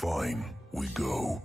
Fine, we go.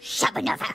Shabanova!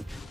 you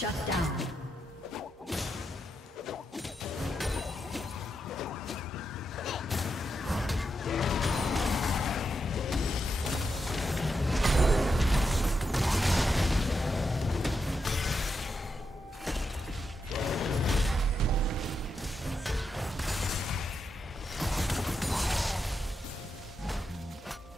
Shut down.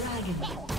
dragon.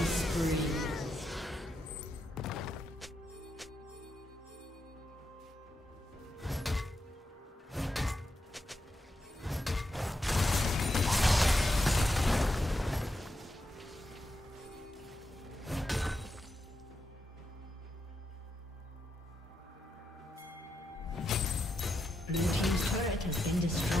Has been destroyed.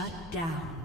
Shut down.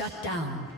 Shut down.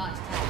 Not pass.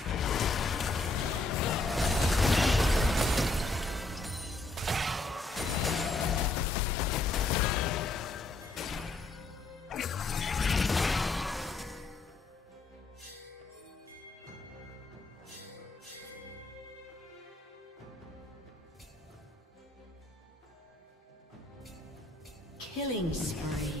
Killing spree.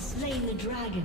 Slain the dragon.